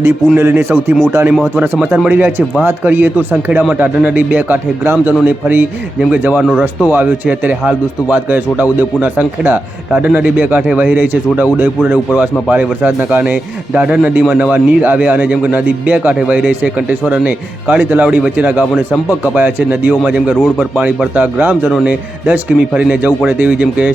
નદી પૂરને લઈને સૌથી મોટા અને મહત્વના સમાચાર મળી રહ્યા છે. વાત કરીએ તો સંખેડામાં ટાટા નદી બે કાંઠે ગ્રામજનોને ફરી, જેમ કે જવાનો રસ્તો આવ્યો છે. અત્યારે હાલ દોસ્તો વાત કરીએ છોટાઉદેપુરના સંખેડા. ટાટા નદી બે કાંઠે વહી રહી છે. છોટા ઉદેપુર અને ઉપરવાસમાં ભારે વરસાદના કારણે ટાઢર નદીમાં નવા નીર આવ્યા અને જેમ કે નદી બે કાંઠે વહી રહી છે કંટેશ્વર અને કાળી તલાવડી વચ્ચેના ગામોને સંપર્ક કપાયા છે. નદીઓમાં જેમ કે રોડ પર પાણી ભરતા ગ્રામજનોને દસ કિમી ફરીને જવું પડે તેવી જેમ કે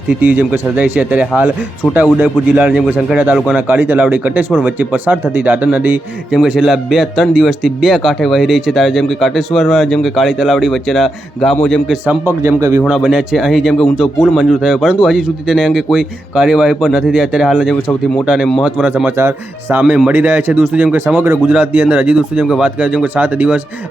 સ્થિતિ જેમ કે સર્જાઈ છે. અત્યારે હાલ છોટાઉદેપુર જિલ્લાના જેમ કે સંખેડા તાલુકાના કાળી તલાવડી કંટેશ્વર વચ્ચે પસાર થતી ટાઢર નદી જેમ કે છેલ્લા બે ત્રણ દિવસથી બે કાંઠે વહી રહી છે ત્યારે જેમ કે કાટેશ્વરમાં જેમ કે કાળી તલાવડી વચ્ચેના ગામો જેમ કે સંપર્ક જેમ કે વિહોણા બન્યા છે અહીં જેમ કે ઊંચો પુલ મંજૂર થયો પરંતુ હજી સુધી તેને અંગે કોઈ કાર્યવાહી પણ નથી થઈ અત્યારે હાલના જેમ કે સૌથી મોટા અને મહત્વના સમાચાર સામે મળી રહ્યા છે દોસ્તો જેમ કે સમગ્ર ગુજરાતની અંદર હજી દોસ્તો જેમ કે વાત કરીએ જેમ કે સાત દિવસ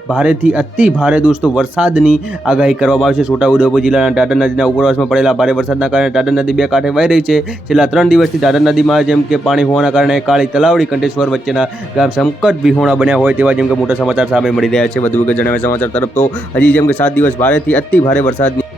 ભારેથી અતિ ભારે દોસ્તો વરસાદની આગાહી કરવામાં આવી છે છોટાઉદેપુર જિલ્લાના ટાટા નદીના ઉપરવાસમાં પડેલા ભારે વરસાદના કારણે ટાટા નદી બે કાંઠે વહી રહી છે છેલ્લા ત્રણ દિવસથી ટાટા નદીમાં જેમ કે પાણી હોવાના કારણે કાળી તલાવડી કંટેશ્વર વચ્ચેના ગામ સંકટ વિહોણા બન્યા હોય તેવા જેમ કે મોટા સમાચાર સામે મળી રહ્યા છે. વધુ વિગત જણાવ્યા સમાચાર તરફ તો હજી જેમ કે સાત દિવસ ભારેથી અતિ ભારે વરસાદની